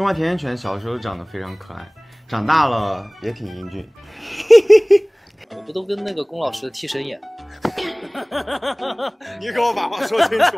中华田园犬小时候长得非常可爱，长大了也挺英俊。我不都跟那个龚老师的替身演？你给我把话说清楚，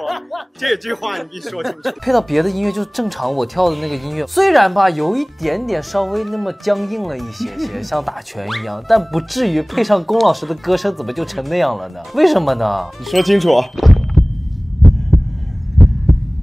这句话你必须说清楚。配到别的音乐就正常，我跳的那个音乐虽然吧有一点点稍微那么僵硬了一些些，像打拳一样，但不至于配上龚老师的歌声怎么就成那样了呢？为什么呢？你说清楚。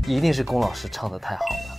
一定是龚老师唱的太好了。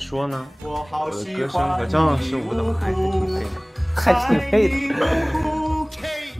说呢？我好我的歌声和张老师舞蹈还是挺配的。还挺配的。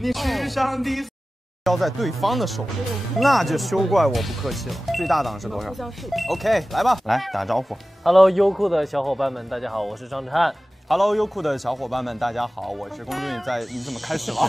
你世上帝交在对方的手里，那就休怪我不客气了。最大档是多少？OK，来吧，来打招呼。Hello，优酷的小伙伴们，大家好，我是张哲瀚。Hello，优酷的小伙伴们，大家好，我是龚俊。在你怎么开始了？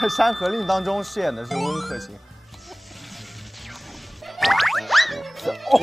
在《山河令》当中饰演的是温客行。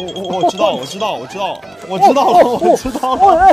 我我知道，我知道，我知道，我知道。了，我知道。了。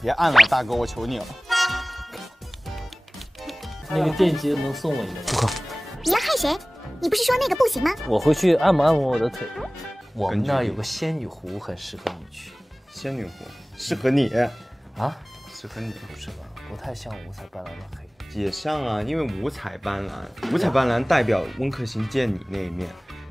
别按了，大哥，我求你了。那个链接能送我一个吗？你要害谁？你不是说那个不行吗？我回去按摩按摩我的腿。我们那儿有个仙女湖，很适合你去仙女湖适合你，啊？适合你。不是吧？不太像五彩斑斓的黑。也像啊，因为五彩斑斓，五彩斑斓代表温客行见你那一面，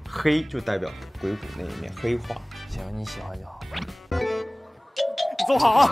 黑就代表鬼谷那一面黑化。行，你喜欢就好。坐好啊！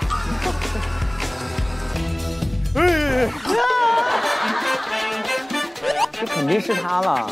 这肯定是他了。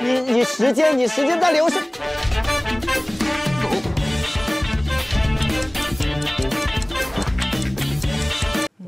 你你时间你时间在流逝。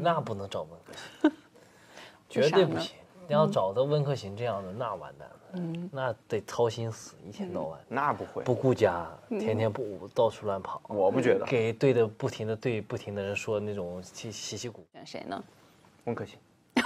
那不能找温客行，绝对不行。你要找到温客行这样的，那完蛋了。嗯，那得操心死，一天到晚那不会，不顾家，天天不到处乱跑，我不觉得。给对的不停的对不停的人说那种稀稀稀鼓。选谁呢？温客行，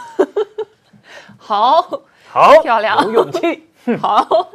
好，好，漂亮有勇气。好，